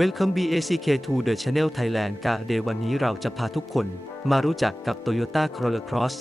Welcome BACK to the Channel Thailand กาเดวันนี้เราจะพาทุกคนมารู้จักกับ Toyota Corolla Cross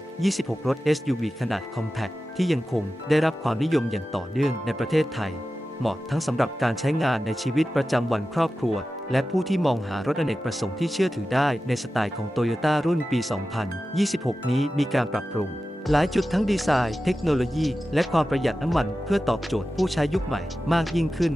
2026 รถ SUV ขนาด Compact ที่ยังคงได้รับความนิยมอย่างต่อเนื่องในประเทศไทย เหมาะทั้งสำหรับการใช้งานในชีวิตประจำวันครอบครัว และผู้ที่มองหารถอเนกประสงค์ที่เชื่อถือได้ในสไตล์ของ Toyota รุ่นปี 2026 นี้มีการปรับปรุงหลายจุดทั้งดีไซน์ เทคโนโลยี และความประหยัดน้ำมันเพื่อตอบโจทย์ผู้ใช้ยุคใหม่มากยิ่งขึ้น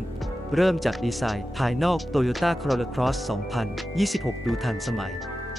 เริ่มจากดีไซน์ ภายนอก Toyota Corolla Cross 2026 ดูทันสมัย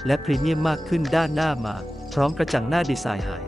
และพรีเมียมมากขึ้นด้านหน้ามา พร้อมกระจังหน้าดีไซน์หาย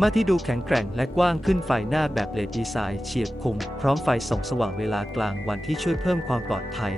มาที่ดูแข็งแกร่งและกว้างขึ้นไฟหน้าแบบเลดดีไซน์เฉียบคม พร้อมไฟส่องสว่างเวลากลางวันที่ช่วยเพิ่มความปลอดภัย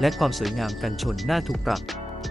และความสวยงามกันชนหน้าถูกปรับ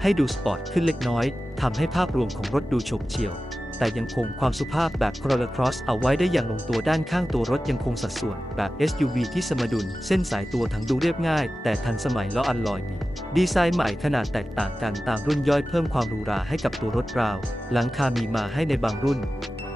ให้ดูสปอร์ตขึ้นเล็กน้อยทำให้ภาพรวมของรถดูโฉบเฉี่ยว แต่ยังคงความสุภาพแบบ Corolla Cross เอาไว้ได้อย่างลงตัวด้านข้างตัวรถยังคงสัดส่วนแบบ SUV ที่สมดุล เส้นสายตัวถังดูเรียบง่าย แต่ทันสมัยล้ออัลลอยมี ดีไซน์ใหม่ขนาดแตกต่างกันตามรุ่นย่อยเพิ่มความหรูหราให้กับตัวรถราว หลังคามีมาให้ในบางรุ่น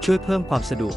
ช่วยเพิ่มความสะดวก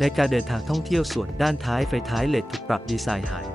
ในการเดินทางท่องเที่ยวส่วนด้านท้ายไฟท้ายเลดถูกปรับดีไซน์หาย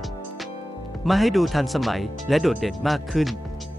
มาให้ดูทันสมัยและโดดเด่นมากขึ้น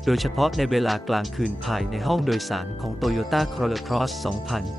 โดยเฉพาะในเวลากลางคืนภายในห้องโดยสารของ Toyota Corolla Cross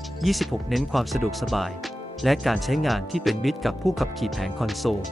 2026 เน้นความสะดวกสบาย และการใช้งานที่เป็นมิตรกับผู้ขับขี่แผงคอนโซล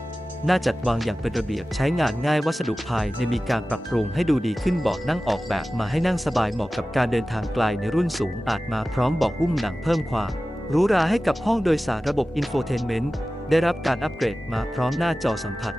หน้าจัดวางอย่างเป็นระเบียบใช้งานง่ายวัสดุภายในมีการปรับปรุงให้ดูดีขึ้นเบาะนั่งออกแบบมาให้นั่งสบายเหมาะกับการเดินทางไกลในรุ่นสูงอาจมาพร้อมเบาะหุ้มหนังเพิ่มความหรูหราให้กับห้องโดยสารระบบ Infotainment ได้รับการอัปเกรดมาพร้อมหน้าจอสัมผัส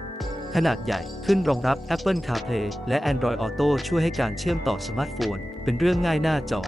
ขนาดใหญ่ขึ้นรองรับ Apple CarPlay และ Android Auto ช่วยให้การเชื่อมต่อสมาร์ทโฟน เป็นเรื่องง่ายหน้าจอ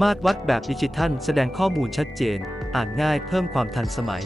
มาตรวัดแบบดิจิทัลแสดงข้อมูลชัดเจน อ่านง่ายเพิ่มความทันสมัย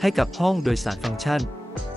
ให้กับห้องโดยสารฟังก์ชัน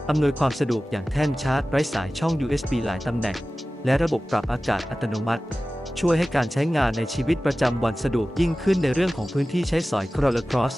อำนวยความสะดวกอย่างแท่นชาร์จไร้สายช่อง USB หลายตำแหน่ง และระบบปรับอากาศอัตโนมัติ ช่วยให้การใช้งานในชีวิตประจำวันสะดวกยิ่งขึ้นในเรื่องของพื้นที่ใช้สอย Corolla Cross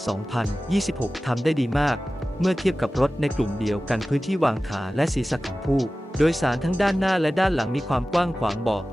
2026ทำได้ดีมาก เมื่อเทียบกับรถในกลุ่มเดียวกันพื้นที่วางขาและศีรษะของผู้ โดยสารทั้งด้านหน้าและด้านหลังมีความกว้างขวางเบาะ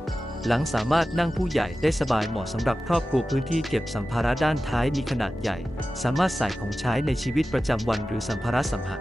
หลังสามารถนั่งผู้ใหญ่ได้สบายเหมาะสำหรับครอบครัวพื้นที่เก็บสัมภาระด้านท้ายมีขนาดใหญ่ สามารถใส่ของใช้ในชีวิตประจำวันหรือสัมภาระสัมผัส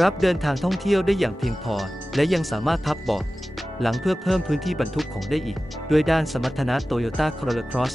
รับเดินทางท่องเที่ยวได้อย่างเพียงพอ และยังสามารถพับเบาะหลังเพื่อเพิ่มพื้นที่บรรทุกของได้อีก ด้วยด้านสมรรถนะ Toyota Corolla Cross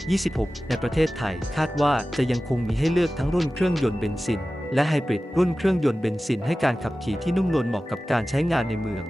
2026 ในประเทศไทย คาดว่าจะยังคงมีให้เลือกทั้งรุ่นเครื่องยนต์เบนซิน และไฮบริดรุ่นเครื่องยนต์เบนซินให้การขับขี่ที่นุ่มนวลเหมาะกับการใช้งานในเมือง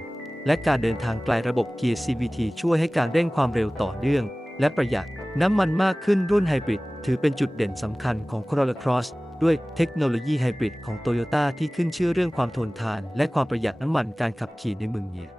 และการเดินทางไกลระบบเกียร์ CVT ช่วยให้การเร่งความเร็วต่อเนื่อง และประหยัดน้ำมันมากขึ้นรุ่นไฮบริดถือเป็นจุดเด่นสำคัญของ Corolla Cross ด้วยเทคโนโลยีไฮบริดของ Toyota ที่ขึ้นชื่อเรื่องความทนทาน และความประหยัดน้ำมันการขับขี่ในเมืองเนี่ย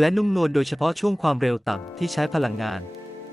และนุ่มนวลโดยเฉพาะช่วงความเร็วต่ำที่ใช้พลังงาน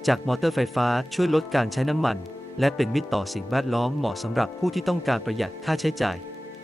จากมอเตอร์ไฟฟ้าช่วยลดการใช้น้ำมัน และเป็นมิตรต่อสิ่งแวดล้อมเหมาะสำหรับผู้ที่ต้องการประหยัดค่าใช้จ่าย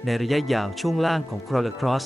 ในระยะยาวช่วงล่างของ Corolla Cross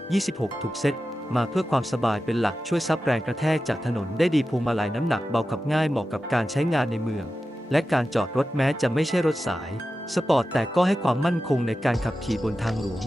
2026 ถูกเซตมาเพื่อความสบายเป็นหลักช่วยซับแรงกระแทกจากถนนได้ดีพวงมาลัยน้ำหนักเบาขับง่ายเหมาะกับการใช้งานในเมือง และการจอดรถแม้จะไม่ใช่รถสาย สปอร์ตแต่ก็ให้ความมั่นคงในการขับขี่บนทางหลวง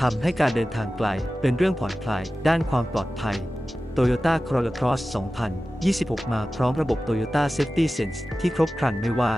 ทำให้การเดินทางไกลเป็นเรื่องผ่อนคลายด้านความปลอดภัย Toyota Corolla Cross 2026 มาพร้อมระบบ Toyota Safety Sense ที่ครบครันไม่ว่า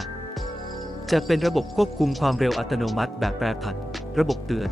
จะเป็นระบบควบคุมความเร็วอัตโนมัติแบบแปรผัน ระบบเตือน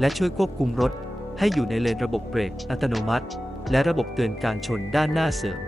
และช่วยควบคุมรถ ให้อยู่ในเลนระบบเบรกอัตโนมัติ และระบบเตือนการชนด้านหน้าเสริม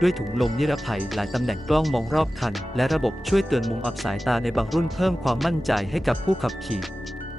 ด้วยถุงลมนิรภัยหลายตำแหน่งกล้องมองรอบคัน และระบบช่วยเตือนมุมอับสายตาในบางรุ่นเพิ่มความมั่นใจให้กับผู้ขับขี่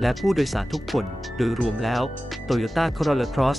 และผู้โดยสารทุกคน โดยรวมแล้ว Toyota Corolla Cross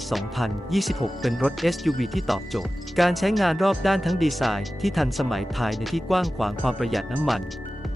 2026 เป็นรถ SUV ที่ตอบโจทย์ การใช้งานรอบด้านทั้งดีไซน์ที่ทันสมัยภายในที่กว้างขวางความประหยัดน้ำมัน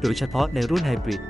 โดยเฉพาะในรุ่นไฮบริด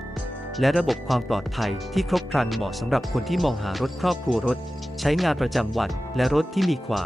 และระบบความปลอดภัยที่ครบครันเหมาะสำหรับคนที่มองหารถครอบครัวรถ ใช้งานประจำวันและรถที่มีกว่า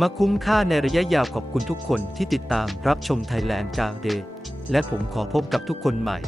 มาคุ้มค่าในระยะยาวขอบคุณทุกคนที่ติดตามรับชม Thailand จางเดย์และผมขอพบกับทุกคนใหม่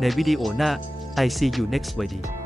ในวิดีโอหน้า I see you next video